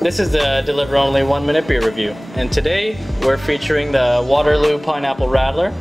This is the Deliver Only One Minute Beer Review, and today we're featuring the Waterloo Pineapple Radler.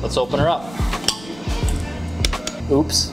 Let's open her up. Oops.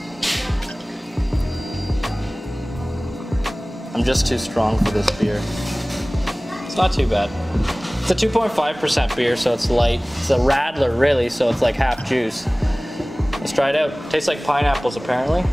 I'm just too strong for this beer. It's not too bad. It's a 2.5% beer, so it's light. It's a Radler, really, so it's like half juice. Let's try it out. Tastes like pineapples, apparently.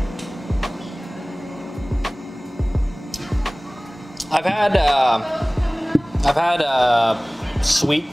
I've had uh, I've had uh, sweet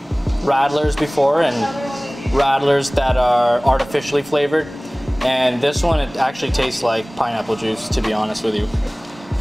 radlers before, and radlers that are artificially flavored. And this one, it actually tastes like pineapple juice, to be honest with you.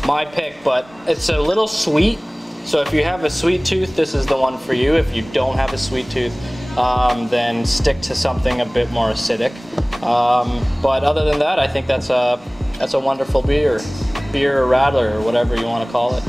My pick, but it's a little sweet. So if you have a sweet tooth, this is the one for you. If you don't have a sweet tooth, um, then stick to something a bit more acidic. Um, but other than that, I think that's a that's a wonderful beer, beer or Radler or whatever you want to call it.